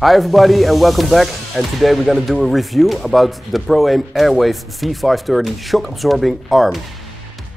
Hi everybody and welcome back and today we're going to do a review about the ProAim Airwave V530 shock absorbing arm.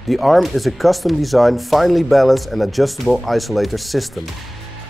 The arm is a custom designed, finely balanced and adjustable isolator system.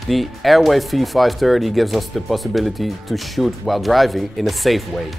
The Airwave V530 gives us the possibility to shoot while driving in a safe way.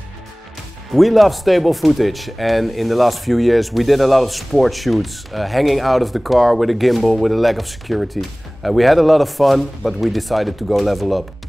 We love stable footage and in the last few years we did a lot of sport shoots, uh, hanging out of the car with a gimbal with a lack of security. Uh, we had a lot of fun but we decided to go level up.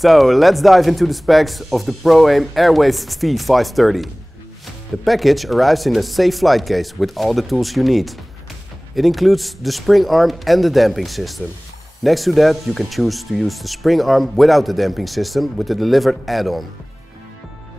So let's dive into the specs of the ProAim Airwave V530. The package arrives in a safe flight case with all the tools you need. It includes the spring arm and the damping system. Next to that you can choose to use the spring arm without the damping system with the delivered add-on.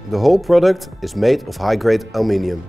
The whole product is made of high-grade aluminium.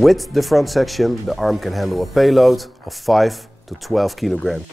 With the front section, the arm can handle a payload of 5 to 12 kilograms.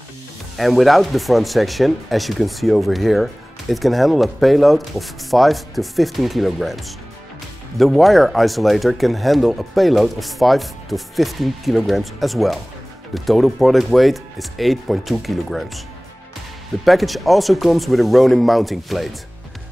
And without the front section, as you can see over here, it can handle a payload of 5 to 15 kilograms. The wire isolator can handle a payload of 5 to 15 kilograms as well. The total product weight is 8.2 kilograms. The package also comes with a Ronin mounting plate.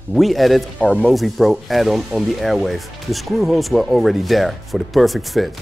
We added our Movi Pro add-on on the Airwave. The screw holes were already there for the perfect fit.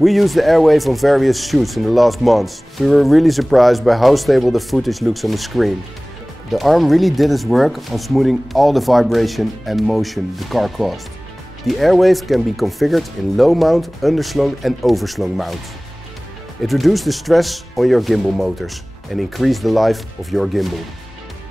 We used the Airwave on various shoots in the last months. We were really surprised by how stable the footage looks on the screen. The arm really did its work on smoothing all the vibration and motion the car caused. The Airwave can be configured in low mount, underslung and overslung mount. It reduced the stress on your gimbal motors and increased the life of your gimbal.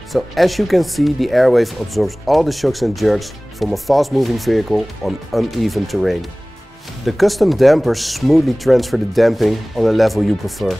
So as you can see, the Airwave absorbs all the shocks and jerks from a fast-moving vehicle on uneven terrain. The custom dampers smoothly transfer the damping on a level you prefer.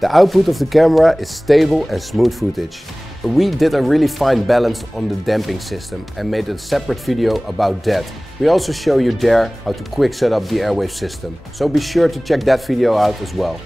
The output of the camera is stable and smooth footage. We did a really fine balance on the damping system and made a separate video about that. We also show you there how to quick set up the Airwave system, so be sure to check that video out as well.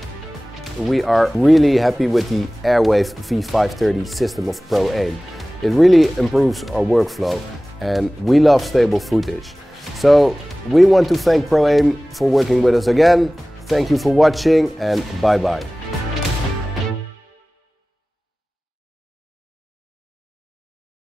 We are really happy with the Airwave V530 system of ProAim. It really improves our workflow and we love stable footage. So we want to thank ProAim for working with us again. Thank you for watching and bye bye.